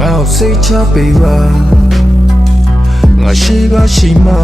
ကိုစိတ်ချပေးပါငါရှိကရှိမှ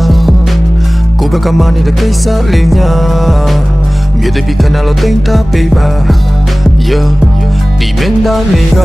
ကိုယ်ဘက်ကမှနေတဲ့ကိစ္စလေးများမြေတပိခဏလို့တင်တာပေးပါ yeah ဒီမင်းသားလေးက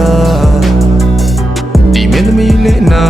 ဒီမင်းသမီးလေးနာ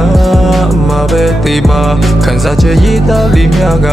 မပဲတေးမှာခံစားချက်ရည်သားလေးများက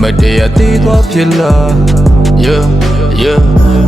မတရားသေးသွားဖြစ်လာ yeah yeah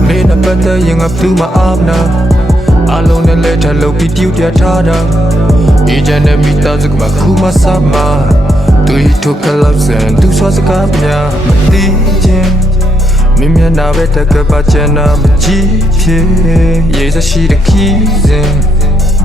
မင်းနဲ့ပတ်သက်ရင်ငါဘူးမအားနာအလုံးနဲ့လက် ထပ်လုပ်ပြီးပြုတ်ပြထားတာအေဂျန်နဲ့မိသားစုကမခုမဆမ်းမသူ့ထုတ်ကလောက်စံသူဆွာစကားများမသိချင်းမင်းမျက်နှာပဲတက်ကပါချင်တာမကြည့်ဖြစ်ရေးစရှိတဲ့ခီးစဉ်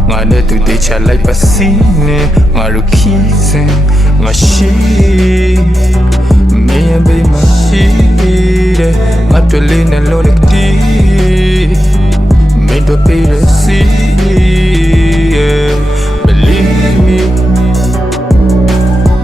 ငါနဲ့သူတေချလိုက်ပါစီနေငါတို့ခီးစဉ်ငါရှိမင်းဘေးမရှိတဲ့ငါတို့လေးနဲ့လို့လက် တီး made to pay the sea. Yeah. Believe me,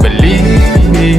believe me,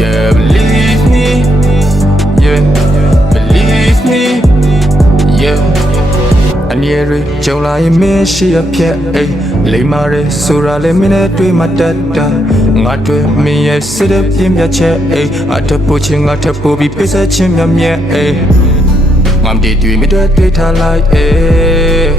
yeah, believe me, yeah, believe me, yeah. အနည်းရကြုံလာရင်မင်းရှိရဖြက်အိမ်လိမ္မာရဲဆိုတာလေမင်းနဲ့တွေ့မှတတ်တာငါတွေ့မင်းရဲ့စစ်တဲ့ပြင်းပြချက်အိမ်အထပ်ဖို့ချင်းငါထပ်ဖို့ပြီးပိစက်ချင်းမြတ်မြတ်အိမ်င မ်တီတူမီတွေ့တွေ့ထားလိုက်အေး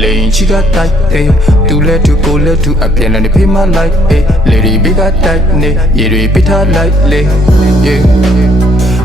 လိန်ချီကတိုက်အေးတူလက်တူကိုလက်တူအပြန်နဲ့ဖေးမလိုက်အေးလေရီဘီကတိုက်နေရေရီပိထားလိုက်လေ yeah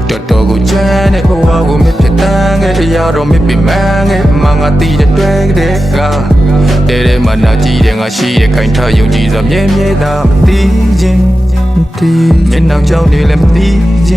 တော်တော်ကိုချမ်းတဲ့ဘဝကိုမဖြစ်တန်းခဲ့တရားတော်မဖြစ်မှန်းခဲ့မငါတီးတဲ့တွေ့တဲ့ကတဲတဲ့မနာကြည့်တဲ့ငါရှိတဲ့ခိုင်ထားယုံကြည်စွာမြဲမြဲသာမသိခြင်းမသိမျက်နှာကြောင့်နေလည်းမသိခြင်းမ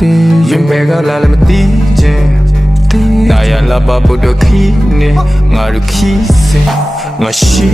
သိရင်မဲကလာလည်းမသိခြင်းတာယာလာဘဘုဒ္ဓခီနေငါတို့ခီစင်ငါရှိ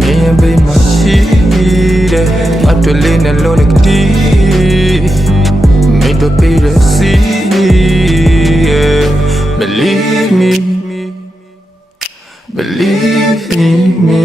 မင်းဘေးမရှိတဲ့အတွေ့လေးနဲ့လုံးနေတီး made to pay the sea. Yeah. Believe me, believe me,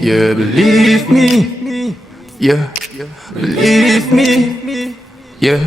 yeah, believe me, yeah, believe me, yeah.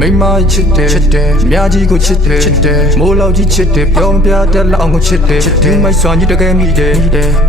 မိမချစ်တယ်ချစ်တယ်အများကြီးကိုချစ်တယ်ချစ်တယ်မိုးလောက်ကြီးချစ်တယ်ပြောမပြတတ်လောက်ကိုချစ်တယ်ဒီမိုက်စွာကြီးတကယ်မိတယ်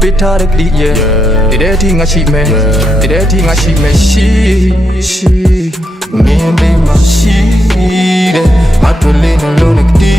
ပေးထားတဲ့ကလေးရဲ့တတဲ့တီငါရှိမယ်တတဲ့တီငါရှိမယ်ရှိရှိမင်းလေးမရှိတဲ့အတူလေးနဲ့လုံးနဲ့ကတီ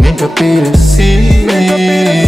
မင်းတို့ပေးစီ